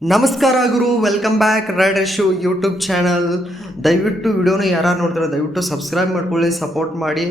ನಮಸ್ಕಾರ ಗುರು welcome back rider shoe YouTube channel ದಯವಿಟ್ಟು ವಿಡಿಯೋನ ಯಾರು ನೋಡ್ತಾರೆ ದಯವಿಟ್ಟು ಸಬ್ಸ್ಕ್ರೈಬ್ ಮಾಡ್ಕೊಳ್ಳಿ ಸಪೋರ್ಟ್ ಮಾಡಿ.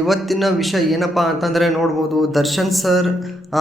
ಇವತ್ತಿನ ವಿಷಯ ಏನಪ್ಪ ಅಂತಂದರೆ ನೋಡ್ಬೋದು, ದರ್ಶನ್ ಸರ್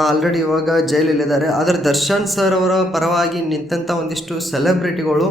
ಆಲ್ರೆಡಿ ಇವಾಗ ಜೈಲಲ್ಲಿದ್ದಾರೆ. ಆದರೆ ದರ್ಶನ್ ಸರ್ ಅವರ ಪರವಾಗಿ ನಿಂತಂಥ ಒಂದಿಷ್ಟು ಸೆಲೆಬ್ರಿಟಿಗಳು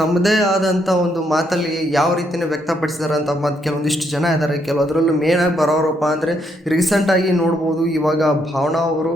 ತಮ್ಮದೇ ಆದಂಥ ಒಂದು ಮಾತಲ್ಲಿ ಯಾವ ರೀತಿಯೇ ವ್ಯಕ್ತಪಡಿಸಿದ್ದಾರೆ ಅಂತ ಮತ್ತು ಕೆಲವೊಂದಿಷ್ಟು ಜನ ಇದ್ದಾರೆ. ಕೆಲವು ಅದರಲ್ಲೂ ಮೇನಾಗಿ ಬರೋರಪ್ಪ ಅಂದರೆ ರೀಸೆಂಟಾಗಿ ನೋಡ್ಬೋದು ಇವಾಗ ಭಾವನಾ ಅವರು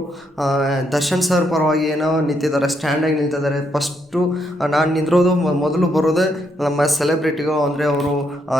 ದರ್ಶನ್ ಸರ್ ಪರವಾಗಿ ಏನೋ ನಿಂತಿದ್ದಾರೆ. ಸ್ಟ್ಯಾಂಡಾಗಿ ನಿಂತಿದ್ದಾರೆ. ಫಸ್ಟು ನಾನು ನಿಂತಿರೋದು ಮೊ- ಮೊದಲು ಬರೋದೇ ನಮ್ಮ ಸೆಲೆಬ್ರಿಟಿಗಳು ಅಂದರೆ ಅವರು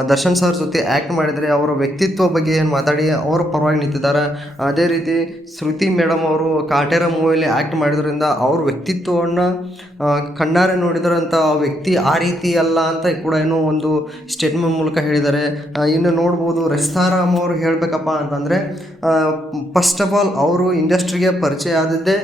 ದರ್ಶನ್ ಸರ್ ಜೊತೆ ಆ್ಯಕ್ಟ್ ಮಾಡಿದರೆ ಅವರ ವ್ಯಕ್ತಿತ್ವ ಬಗ್ಗೆ ಏನು ಮಾತಾಡಿ ಅವರ ಪರವಾಗಿ ನಿಂತಿದ್ದಾರೆ. ಅದೇ ರೀತಿ ಶ್ರುತಿ ಮೇಡಮ್ ಅವರು ಕಾಟೇರ ಮೂವಿಯಲ್ಲಿ ಆ್ಯಕ್ಟ್ ಮಾಡಿದ್ರಿಂದ ಅವ್ರ ವ್ಯಕ್ತಿತ್ವವನ್ನು ಕಣ್ಣಾರೆ ನೋಡಿದ್ರಂಥ ವ್ಯಕ್ತಿ ಆ ರೀತಿ ಅಲ್ಲ ಅಂತ ಕೂಡ ಏನೋ ಒಂದು ಸ್ಟೇಟ್ಮೆಂಟ್ ಮೂಲಕ ಹೇಳಿದ್ದಾರೆ. ಇನ್ನು ನೋಡ್ಬೋದು ರಸ್ತಾರಾಮ್ ಅವರು ಹೇಳಬೇಕಪ್ಪ ಅಂತಂದರೆ ಫಸ್ಟ್ ಆಫ್ ಆಲ್ ಅವರು ಇಂಡಸ್ಟ್ರಿಗೆ ಪರಿಚಯ ಆದದ್ದೇ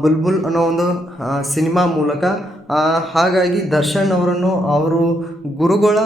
ಬುಲ್ಬುಲ್ ಅನ್ನೋ ಒಂದು ಸಿನಿಮಾ ಮೂಲಕ ಹಾಗಾಗಿ ದರ್ಶನ್ ಅವರನ್ನು ಅವರು ಗುರುಗಳ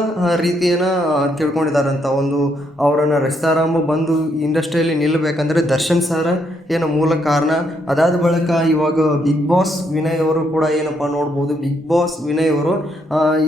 ರೀತಿಯನ್ನು ತಿಳ್ಕೊಂಡಿದ್ದಾರಂತ ಒಂದು ಅವರನ್ನು ರಸ್ತಾರಾಮ ಬಂದು ಇಂಡಸ್ಟ್ರಿಯಲ್ಲಿ ನಿಲ್ಲಬೇಕಂದ್ರೆ ದರ್ಶನ್ ಸರ ಏನು ಮೂಲ ಕಾರಣ. ಅದಾದ ಬಳಿಕ ಇವಾಗ ಬಿಗ್ ಬಾಸ್ ವಿನಯ್ ಅವರು ಕೂಡ ಏನಪ್ಪ ನೋಡ್ಬೋದು ಬಿಗ್ ಬಾಸ್ ವಿನಯ್ ಅವರು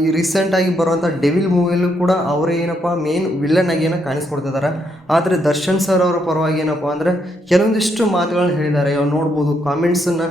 ಈ ರೀಸೆಂಟಾಗಿ ಬರುವಂಥ ಡೆವಿಲ್ ಮೂವಿಯಲ್ಲೂ ಕೂಡ ಅವರೇ ಏನಪ್ಪ ಮೇನ್ ವಿಲನ್ ಆಗಿ ಏನೋ ಕಾಣಿಸ್ಕೊಡ್ತಿದ್ದಾರೆ ಆದರೆ ದರ್ಶನ್ ಸರ್ ಅವರ ಪರವಾಗಿ ಏನಪ್ಪ ಅಂದರೆ ಕೆಲವೊಂದಿಷ್ಟು ಮಾತುಗಳನ್ನ ಹೇಳಿದ್ದಾರೆ. ನೋಡ್ಬೋದು ಕಾಮೆಂಟ್ಸನ್ನು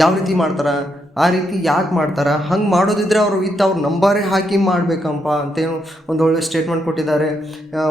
ಯಾವ ರೀತಿ ಮಾಡ್ತಾರೆ? ಆ ರೀತಿ ಯಾಕೆ ಮಾಡ್ತಾರೆ? ಹಂಗೆ ಮಾಡೋದಿದ್ರೆ ಅವರು ವಿತ್ ಅವ್ರು ನಂಬರೇ ಹಾಕಿ ಮಾಡಬೇಕಪ್ಪ ಅಂತೇನು ಒಂದು ಒಳ್ಳೆ ಸ್ಟೇಟ್ಮೆಂಟ್ ಕೊಟ್ಟಿದ್ದಾರೆ.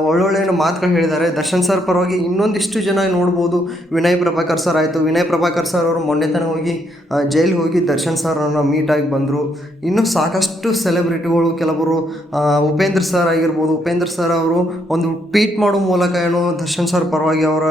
ಒಳ್ಳೊಳ್ಳೆ ಮಾತುಗಳು ಹೇಳಿದ್ದಾರೆ. ದರ್ಶನ್ ಸರ್ ಪರವಾಗಿ ಇನ್ನೊಂದಿಷ್ಟು ಜನ ನೋಡ್ಬೋದು. ವಿನಯ್ ಪ್ರಭಾಕರ್ ಸರ್ ಆಯಿತು. ವಿನಯ್ ಪ್ರಭಾಕರ್ ಸರ್ ಅವರು ಮೊನ್ನೆ ತನಕ ಹೋಗಿ ಜೈಲಿಗೆ ಹೋಗಿ ದರ್ಶನ್ ಸರ್ ಅವ್ರನ್ನ ಮೀಟಾಗಿ ಬಂದರು. ಇನ್ನೂ ಸಾಕಷ್ಟು ಸೆಲೆಬ್ರಿಟಿಗಳು ಕೆಲವರು ಉಪೇಂದ್ರ ಸರ್ ಆಗಿರ್ಬೋದು. ಉಪೇಂದ್ರ ಸರ್ ಅವರು ಒಂದು ಟ್ವೀಟ್ ಮಾಡೋ ಮೂಲಕ ಏನೋ ದರ್ಶನ್ ಸರ್ ಪರವಾಗಿ ಅವರ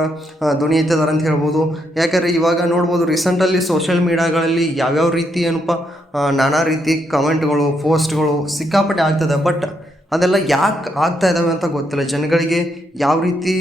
ಧ್ವನಿ ಎತ್ತಿದ್ದಾರೆ ಅಂತ ಹೇಳ್ಬೋದು. ಯಾಕಂದರೆ ಇವಾಗ ನೋಡ್ಬೋದು ರೀಸೆಂಟಲ್ಲಿ ಸೋಷಿಯಲ್ ಮೀಡಿಯಾಗಳಲ್ಲಿ ಯಾವ್ಯಾವ ರೀತಿ ಏನಪ್ಪ ಆ, ನಾನಾ ರೀತಿ ಕಮೆಂಟ್ಗಳು ಪೋಸ್ಟ್ಗಳು ಸಿಕ್ಕಾಪಟ್ಟೆ ಆಗ್ತದೆ. ಬಟ್ ಅದೆಲ್ಲ ಯಾಕೆ ಆಗ್ತಾ ಇದ್ದಾವೆ ಅಂತ ಗೊತ್ತಿಲ್ಲ. ಜನಗಳಿಗೆ ಯಾವ ರೀತಿ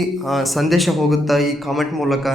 ಸಂದೇಶ ಹೋಗುತ್ತಾ ಈ ಕಾಮೆಂಟ್ ಮೂಲಕ?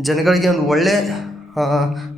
ಜನಗಳಿಗೆ ಒಂದು ಒಳ್ಳೆ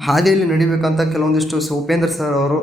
ಹಾದಿಯಲ್ಲಿ ನಡಿಬೇಕಂತ ಕೆಲವೊಂದಿಷ್ಟು ಉಪೇಂದ್ರ ಸರ್ ಅವರು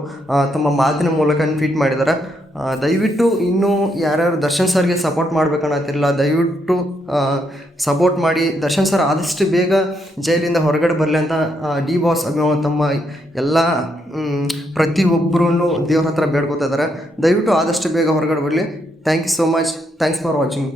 ತಮ್ಮ ಮಾತಿನ ಮೂಲಕ ಟ್ವೀಟ್ ಮಾಡಿದ್ದಾರೆ. ದಯವಿಟ್ಟು ಇನ್ನೂ ಯಾರ್ಯಾರು ದರ್ಶನ್ ಸರ್ಗೆ ಸಪೋರ್ಟ್ ಮಾಡ್ಬೇಕನ್ನತ್ತಿರಲ್ಲ ದಯವಿಟ್ಟು ಸಪೋರ್ಟ್ ಮಾಡಿ. ದರ್ಶನ್ ಸರ್ ಆದಷ್ಟು ಬೇಗ ಜೈಲಿಂದ ಹೊರಗಡೆ ಬರಲಿ ಅಂತ ಡಿ ಬಾಸ್ ಅಭಿಮಾನ ತಮ್ಮ ಎಲ್ಲ ಪ್ರತಿಯೊಬ್ಬರೂ ದೇವ್ರ ಹತ್ರ ಬೇಡ್ಕೋತಾ ಇದ್ದಾರೆ. ದಯವಿಟ್ಟು ಆದಷ್ಟು ಬೇಗ ಹೊರಗಡೆ ಬರಲಿ. Thank you so much thanks for watching